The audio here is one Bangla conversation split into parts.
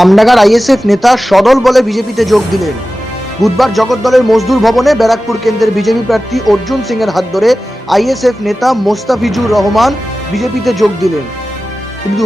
আমডাঙ্গার আইএসএফ নেতা সদল বলে বিজেপিতে যোগ দিলেন। বুধবার জগদ্দলের মজদুর ভবনে ব্যারাকপুর কেন্দ্রের বিজেপি প্রার্থী অর্জুন সিং এর হাত ধরে আইএসএফ নেতা মোস্তাফিজুর রহমান বিজেপিতে যোগ দিলেন। তিনি দু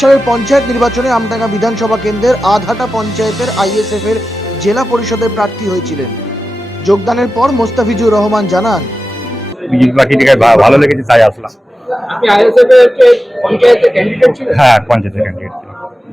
সালের পঞ্চায়েত নির্বাচনে আমডাঙ্গা বিধানসভা কেন্দ্রের আধাটা পঞ্চায়েতের আইএসএফ এর জেলা পরিষদের প্রার্থী হয়েছিলেন। যোগদানের পর মোস্তাফিজুর রহমান জানান বিজেপি পার্টিটাকে ভালো লেগেছে তাই আসলাম। আপনি আইএসএফ এর পঞ্চায়েতের ক্যান্ডিডেট ছিলেন? হ্যাঁ পঞ্চায়েতের ক্যান্ডিডেট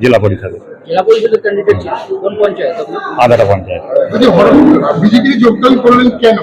জেলা পরিষদে জেলা পরিষদের ক্যান্ডিডেট ছিলেন কোন পঞ্চায়েত আপনি? আদাটা পঞ্চায়েত। যদি হঠাৎ বিজেপি যোগদান করলেন কেন?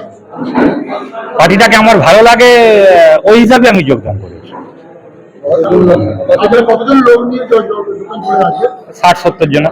পার্টিটাকে আমার ভালো লাগে ওই হিসাবে আমি যোগদান করেছি। কতজন লোক নিয়ে ষাট সত্তর জন।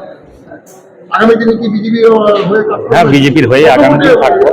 আগামী দিনে কি বিজেপি হয়ে? হ্যাঁ, বিজেপির হয়ে আগামী দিনে থাকব।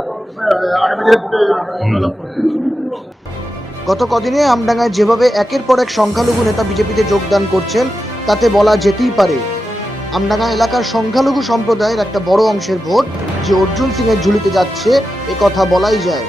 গত কদিনে আমডাঙ্গায় যেভাবে একের পর এক সংখ্যালঘু নেতা বিজেপিতে যোগদান করছেন তাতে বলা যেতেই পারে আমডাঙ্গা এলাকার সংখ্যালঘু সম্প্রদায়ের একটা বড় অংশের ভোট যে অর্জুন সিং এর ঝুলিতে যাচ্ছে, এ কথা বলাই যায়।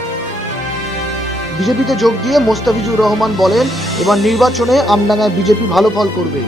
বিজেপিতে যোগ দিয়ে মোস্তাফিজুর রহমান বলেন, এবার নির্বাচনে আমডাঙ্গায় বিজেপি ভালো ফল করবে।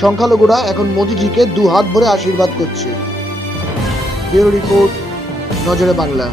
সংখ্যালঘুরা এখন মোদিজিকে দু হাত ভরে আশীর্বাদ করছে। ব্যুরো রিপোর্ট, নজরে বাংলা।